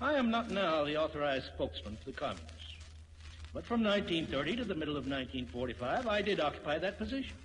I am not now the authorized spokesman for the communists. But from 1930 to the middle of 1945, I did occupy that position.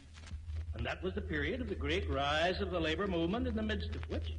And that was the period of the great rise of the labor movement in the midst of which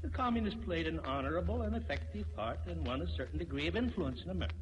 the communists played an honorable and effective part and won a certain degree of influence in America.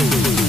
Thank you.